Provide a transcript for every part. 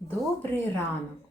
Добрий ранок!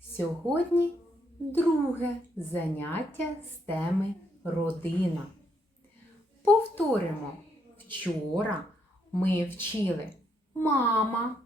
Сьогодні друге заняття з теми родина. Повторимо, вчора ми вчили мама,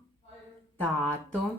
тато,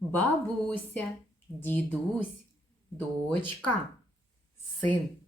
бабуся, дідусь, дочка, син.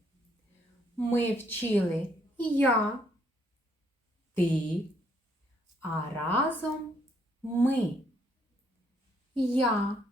Ми вчили я, ти, а разом ми. Я,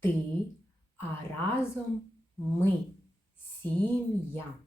ти, а разом ми. Сім'я.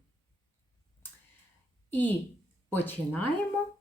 І починаємо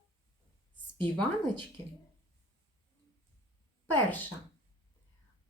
співаночки. Перша.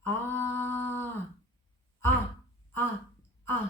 А, а, а, а,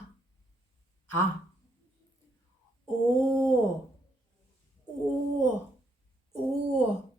а. О, о, о,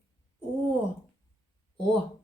о.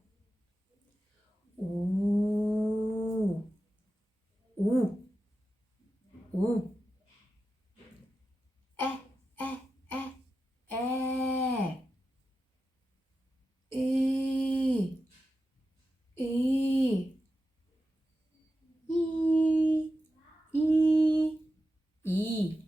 У. У. У. Е, е, е, е. І. І. І. І. І.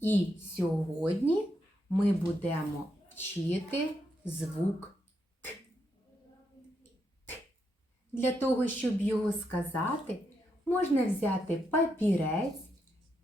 І сьогодні ми будемо вчити звук Для того, щоб його сказати, можна взяти папірець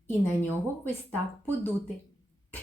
і на нього ось так подути. т.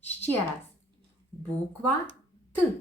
Ще раз. Буква Т.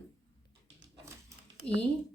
І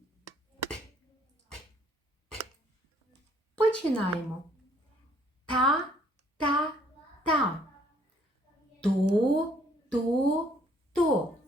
починаємо. Та, та, та. То, то.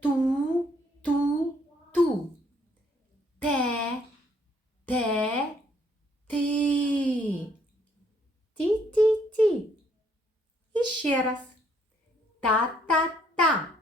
Ту, ту, ту. Те, те, ти. Ті, ті, ті. І ще раз. Та, та, та.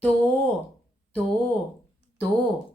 То, то, то.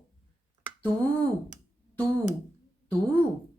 Ту, ту, ту.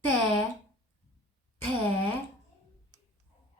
Те, те,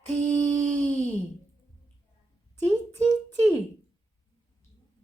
ти. Ті-ті-ті.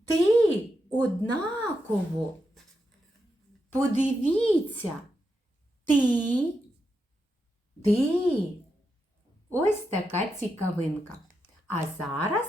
Ти однаково. Подивіться. Ти, ти. Ось така цікавинка. А зараз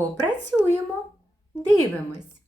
попрацюємо. Дивимось.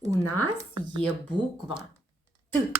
У нас є буква Т.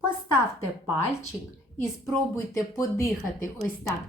Поставте пальчик і спробуйте подихати ось так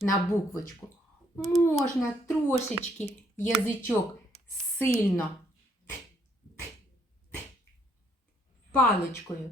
на буквочку. Можна трошечки язичок сильно паличкою.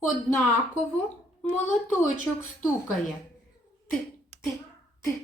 Однаково молоточок стукає. Т-т-т.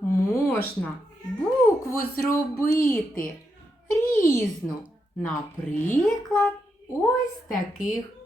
Можна букву зробити різну. Наприклад, ось таких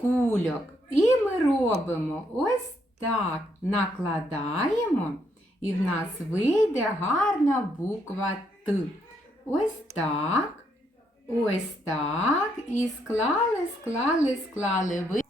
кульок. І ми робимо ось так. Накладаємо, і в нас вийде гарна буква Т. Ось так. Ось так. І склали, склали, склали. Ви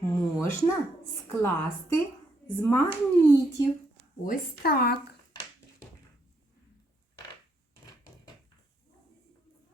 можна скласти з магнітів. Ось так.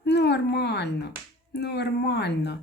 Нормально, нормально.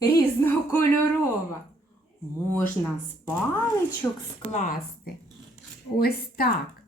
Різнокольорова. Можна з паличок скласти. Ось так.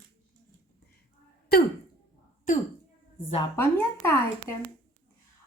Т, Т. Запам'ятайте.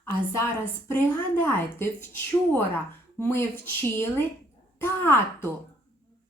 А зараз пригадайте, вчора ми вчили тато.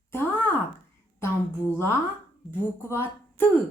Так, там була буква Т.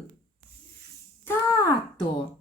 Тато.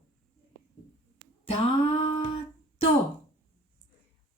Тато.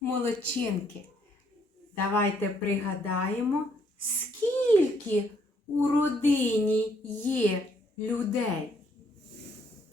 Молодчинки. Давайте пригадаємо, скільки у родині є людей.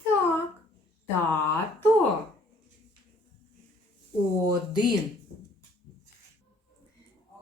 Так, тато. Один.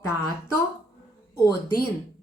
Тато один.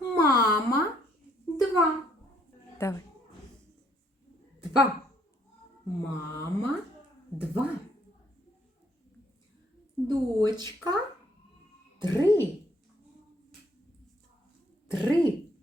Мама два. Давай. Два. Мама два. дочка. Три. Три.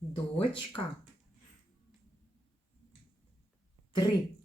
Дочка. Три.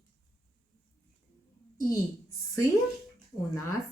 І син у нас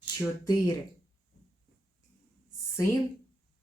чотири. Син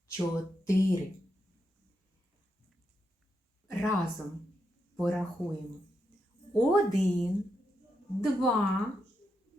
чотири. Разом порахуємо. Один, два,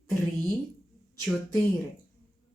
три, чотири.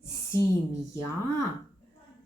Сім'я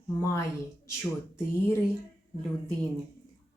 має чотири людини.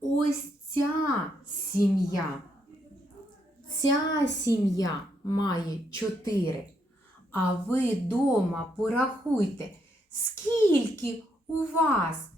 Ось ця сім'я. Ця сім'я має чотири. А ви дома порахуйте, скільки у вас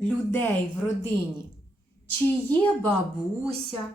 людей в родині? Чи є бабуся,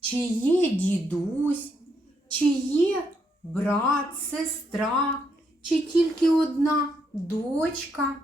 чи є дідусь, чи є брат, сестра, чи тільки одна дочка?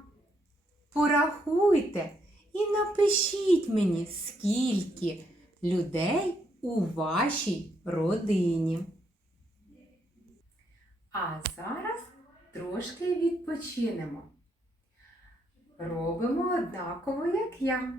Порахуйте і напишіть мені, скільки людей у вашій родині. А зараз трошки відпочинемо. Робимо однаково, як я.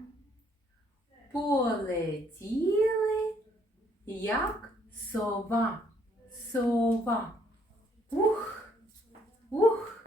Полетіли, як сова, сова. Ух, ух,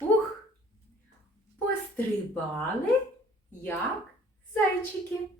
ух. Пострибали, як зайчики.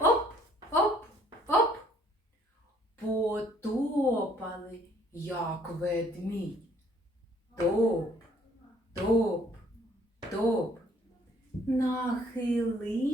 Оп, оп, оп. Потопали, як ведмідь. Топ, топ, топ. Нахилились,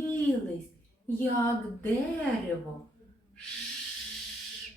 як дерево. Ш,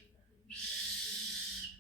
ш,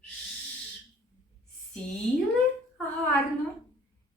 ш. Сіли гарно,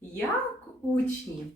як учні.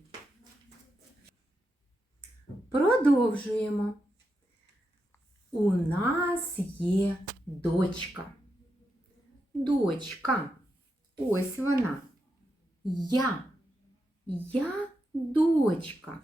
Продовжуємо. У нас є дочка. Дочка. Ось вона. Я. Я дочка.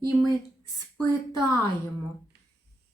І ми спитаємо,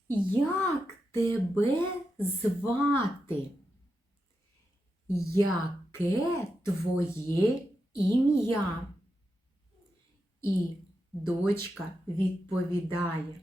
як тебе звати? Яке твоє ім'я? І дочка відповідає,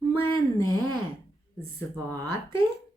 мене звати,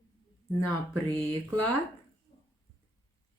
наприклад,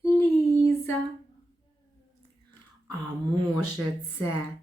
Ліза. А може, це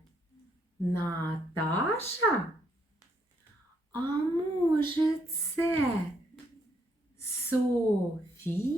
Наташа? А може, це Софія?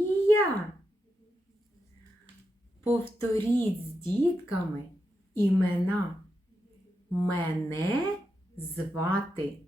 Повторіть з дітками імена. Мене звати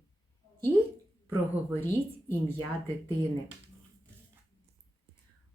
і проговоріть ім'я дитини.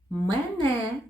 Мене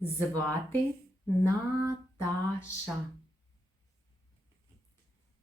звати Наташа.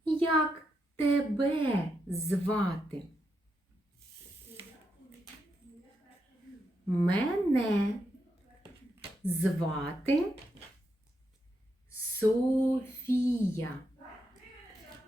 Як тебе звати? Мене звати Софія.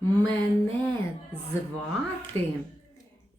Мене звати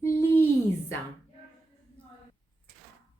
Ліза.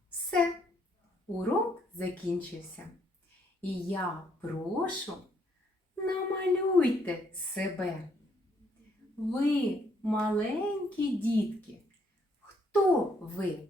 Все, урок закінчився. І я прошу, намалюйте себе. Ви маленькі дітки. Хто ви?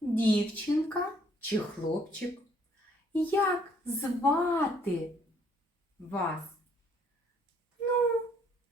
Дівчинка чи хлопчик? Як звати вас? Ну,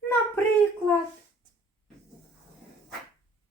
наприклад,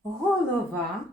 голова,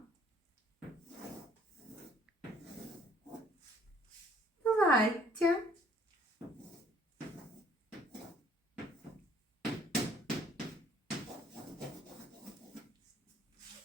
плаття.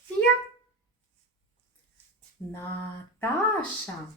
Я Наташа.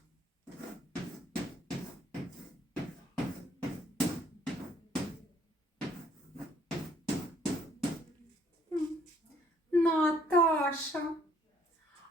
Наташа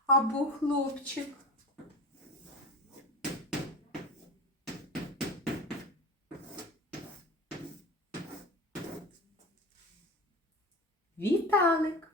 або хлопчик. Віталик.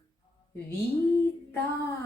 Віталик.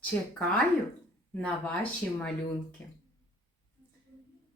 Чекаю на ваші малюнки.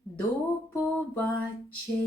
До побачення.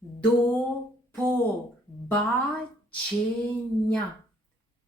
До побачення.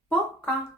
Пока.